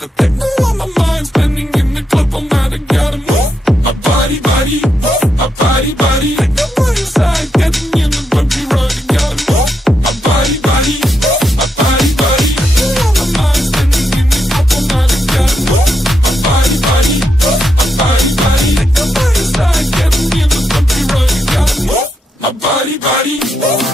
like a techno on my mind. Standing in the club, I'm out, I gotta move. My body, body, move. My body, body, techno on your side.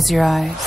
Close your eyes.